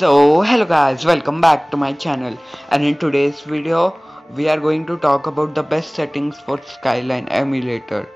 So hello guys welcome back to my channel and in today's video we are going to talk about the best settings for Skyline emulator.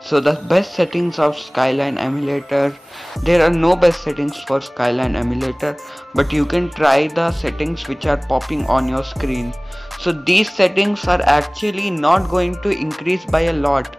So the best settings of Skyline emulator there are no best settings for Skyline emulator but you can try the settings which are popping on your screen. So these settings are actually not going to increase by a lot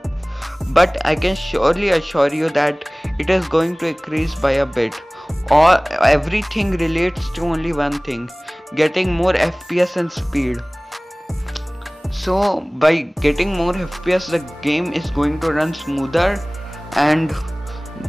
but I can surely assure you that it is going to increase by a bit. Or everything relates to only one thing getting more fps and speed. So by getting more fps the game is going to run smoother and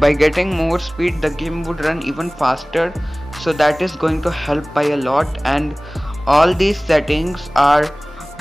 by getting more speed the game would run even faster. So that is going to help by a lot and all these settings are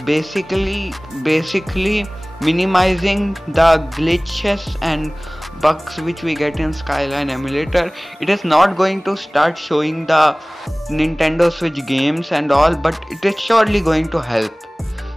basically basically minimizing the glitches and bugs which we get in Skyline emulator. It is not going to start showing the Nintendo Switch games and all but it is surely going to help.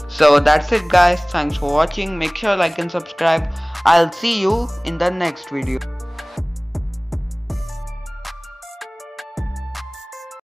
So that's it guys. Thanks for watching. Make sure like and subscribe. I'll see you in the next video